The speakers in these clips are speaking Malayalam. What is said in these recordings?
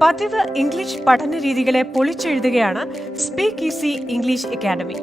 പതിവ് ഇംഗ്ലീഷ് പഠന രീതികളെ പൊളിച്ചെഴുതുകയാണ് സ്പീക്ക് ഈസി ഇംഗ്ലീഷ് അക്കാഡമി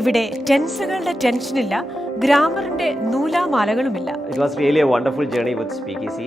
ഇവിടെ ടെൻസുകളുടെ ടെൻഷനില്ല ഗ്രാമറിന്റെ നൂലാമാലകളുമില്ല. It was really a wonderful journey with Speakeasy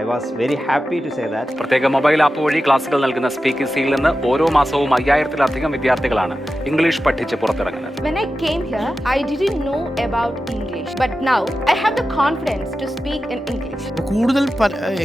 I was very happy to say that that. പ്രത്യേക മൊബൈൽ ആപ്പ് വഴി ക്ലാസുകൾ നൽകുന്ന സ്പീക്കിസിയിൽ നിന്ന് ഓരോ മാസവും അയ്യായിരത്തിലധികം വിദ്യാർത്ഥികളാണ് ഇംഗ്ലീഷ് പഠിച്ച് പുറത്തിറങ്ങുന്നത്. When I came here, I didn't know about English, but now I have the confidence to speak in English. കൂടുതൽ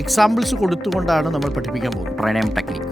എക്സാമ്പിൾസ് കൊടുത്തുകൊണ്ടാണ് നമ്മൾ പഠിപ്പിക്കാൻ പോകുന്നത്. പ്രണയം ടെക്നിക്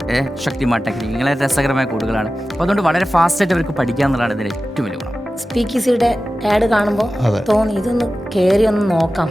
ശക്തിമാൻ ശക്തിമാ ടെക്നിക് ഇങ്ങനെ രസകരമായ കൂടുകളാണ് അപ്പോൾ അതുകൊണ്ട് വളരെ ഫാസ്റ്റ് ആയിട്ട് അവർക്ക് പഠിക്കുക എന്നുള്ളതാണ് ഇതിൽ ഏറ്റവും വലിയ സ്പീക്കീസിയുടെ ആഡ് കാണുമ്പോൾ തോന്നി ഇതൊന്ന് കയറി ഒന്ന് നോക്കാം.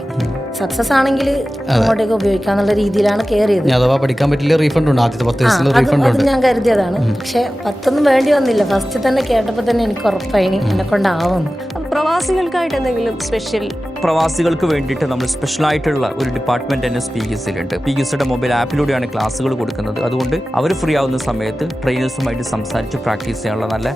സക്സസ് ആണെങ്കിൽ അങ്ങോട്ടേക്ക് ഉപയോഗിക്കാന്നുള്ള രീതിയിലാണ് കയറിയത് അഥവാ പഠിക്കാൻ പറ്റില്ല റീഫണ്ട് ഉണ്ട്. ആദ്യത്തെ പത്ത് ദിവസത്തിൽ റീഫണ്ട് ഉണ്ട്. ഞാൻ കരുതിയതാണ്. പക്ഷെ പത്തൊന്നും വേണ്ടി വന്നില്ല. ഫസ്റ്റ് തന്നെ കേട്ടപ്പോൾ തന്നെ എനിക്ക് ഉറപ്പായി. എന്നെ കൊണ്ടാവുന്നു പ്രവാസികൾക്കായിട്ട് എന്തെങ്കിലും സ്പെഷ്യൽ പ്രവാസികൾക്ക് വേണ്ടിയിട്ട് നമ്മൾ സ്പെഷ്യലായിട്ടുള്ള ഒരു ഡിപ്പാർട്ട്മെന്റ് തന്നെ പി എസ് സിയിലുണ്ട്. പി എസ് സിയുടെ മൊബൈൽ ആപ്പിലൂടെയാണ് ക്ലാസ്സുകൾ കൊടുക്കുന്നത്. അതുകൊണ്ട് അവർ ഫ്രീ ആവുന്ന സമയത്ത് ട്രെയിനേഴ്സുമായിട്ട് സംസാരിച്ച് പ്രാക്ടീസ് ചെയ്യാനുള്ള നല്ല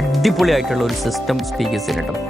അടിപൊളിയായിട്ടുള്ള ഒരു സിസ്റ്റം പി എസ് സിയിലുണ്ട്.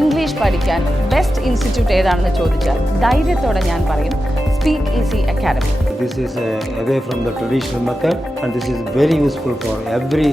ഇംഗ്ലീഷ് പഠിക്കാൻ ബെസ്റ്റ് ഇൻസ്റ്റിറ്റ്യൂട്ട് ഏതാണെന്ന് ചോദിച്ചാൽ ധൈര്യത്തോടെ ഞാൻ പറയും Speak Easy Academy This is uh, away from the traditional method and this is very useful for every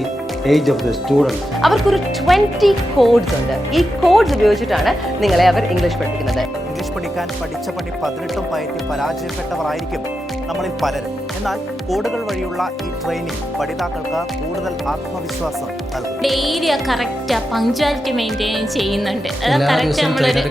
age of the students അവർക്കൊരു ട്വന്റി കോഡ്സ് ഉണ്ട്. ഈ കോഡ്സ് ഉപയോഗിച്ചിട്ടാണ് നിങ്ങളെ അവർ ഇംഗ്ലീഷ് പഠിപ്പിക്കുന്നത്. ഇംഗ്ലീഷ് പഠിക്കാൻ പഠിച്ച പണി പതിനെട്ടും പയറ്റി പരാജയപ്പെട്ടവരായിരിക്കും നമ്മളിൽ പലരും. എന്നാൽ കോഡുകൾ വഴിയുള്ള ഈ ട്രെയിനിങ് പഠിതാക്കൾക്ക് കൂടുതൽ ആത്മവിശ്വാസം നൽകും. ഡെയിലി ആ കറക്റ്റ് ആ പങ്ക്ച്വാലിറ്റി മെയിന്റെയിൻ ചെയ്യുന്നുണ്ട്. അത് കറക്റ്റ് നമ്മളൊരു.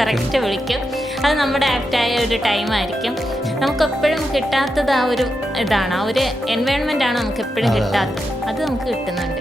കറക്റ്റ് വിളിക്കും. അത് നമ്മുടെ ആപ്റ്റായ ഒരു ടൈം ആയിരിക്കും. നമുക്ക് എപ്പോഴും കിട്ടാത്തത് ആ ഒരു ഇതാണ്. ആ ഒരു എൻവയോൺമെന്റ് ആണ് നമുക്ക് എപ്പോഴും കിട്ടാത്തത്. അത് നമുക്ക് കിട്ടുന്നുണ്ട്.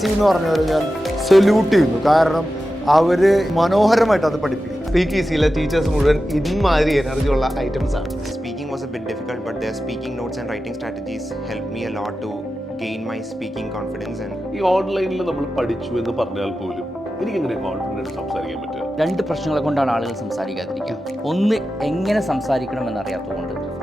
സി എന്ന് പറഞ്ഞവരെ ഞാൻ സല്യൂട്ട് ചെയ്യുന്നു. കാരണം അവർ മനോഹരമായിട്ട് അത് പഠിപ്പിക്കും സ്പീക്കീസിയിലെ ടീച്ചേഴ്സ് മുഴുവൻ ഇതുമാതിരി എനർജി ഉള്ള ഐറ്റംസ് ആണ്. Speaking was a bit difficult, but their speaking notes and writing strategies help me a lot to gain my speaking confidence and ഈ ഓൺലൈനിൽ നമ്മൾ പഠിച്ചു എന്ന് പറഞ്ഞാൽ പോലും എനിക്കെങ്ങനെ കോൺഫിഡൻസ് സംസാരിക്കാൻ പറ്റുക? രണ്ട് പ്രശ്നങ്ങളെ കൊണ്ടാണ് ആളുകൾ സംസാരിക്കാതിരിക്കുക. ഒന്ന് എങ്ങനെ സംസാരിക്കണമെന്ന് അറിയാത്തതുകൊണ്ട്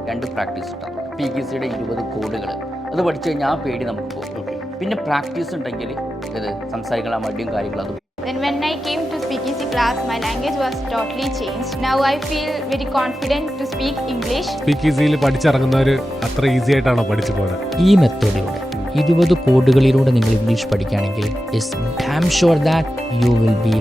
രണ്ട് പ്രാക്ടീസ് ഉണ്ടാകും പി കെ സിയുടെ ഇരുപത് കോഡുകൾ അത് പഠിച്ചു കഴിഞ്ഞാൽ ആ പേടി നമുക്ക് പോകും. പിന്നെ പ്രാക്ടീസ് ഉണ്ടെങ്കിൽ ഇത് സംസാരിക്കാൻ മടിയും കാര്യങ്ങളും അതും Then when I came to Speak Easy class, my language was totally changed. Now I feel very confident to speak English. സ്പീക്കീസിയിൽ പഠിച്ചിറങ്ങുന്നവർ അത്ര ഈസി ആയിട്ടാണോ പഠിച്ചു പോകുന്നത് ഈ മെത്തേഡിലൂടെ ഇരുപത് കോഡുകളിലൂടെ നിങ്ങൾ ഇംഗ്ലീഷ് പഠിക്കുകയാണെങ്കിൽ is damn sure that you will be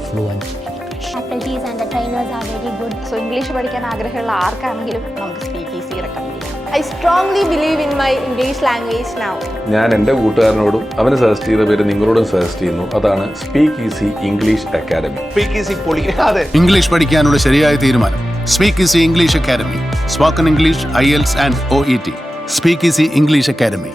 fluent English faculties and the trainers are very good so English പഠിക്കാൻ ആഗ്രഹമുള്ള ആർക്കാണെങ്കിലും നമുക്ക് സ്പീക്ക് ഈസി റെക്കമെൻഡ് ചെയ്യാം. I strongly believe in my English language now ഞാൻ എന്റെ കൂട്ടുകാരനോടും അവന് സജസ്റ്റ് ചെയ്ത പേര് നിങ്ങളോടും സജസ്റ്റ് ചെയ്യുന്നു. അതാണ് Speak Easy English Academy Speakeasy പൊളി. അതെ. ഇംഗ്ലീഷ് പഠിക്കാനുള്ള ശരിയായ തീരുമാനം. Speak Easy English Academy spoken English IELTS and O E T Speak Easy English Academy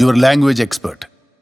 your language expert.